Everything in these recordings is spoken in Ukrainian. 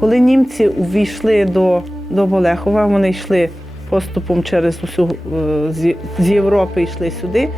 Коли німці увійшли до, до Болехова, вони йшли поступом через усю е, з, Європи йшли сюди,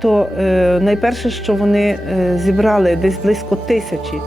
то е, найперше, що вони е, зібрали десь близько тисячі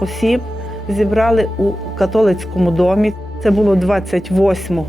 осіб, зібрали у католицькому домі. Це було 28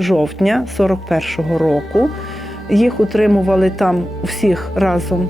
жовтня 41-го року. Їх утримували там всіх разом.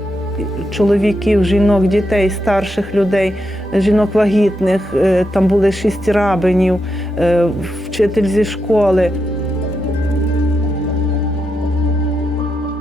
Чоловіків, жінок, дітей, старших людей, жінок вагітних, е, там були шість рабинів, е, вчитель зі школи.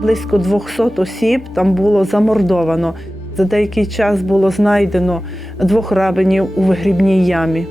Близько 200 осіб там було замордовано. За деякий час було знайдено двох рабинів у вигрібній ямі.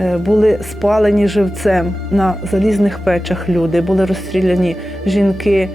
Е, Були спалені живцем на залізних печах люди, були розстріляні жінки,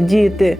діти.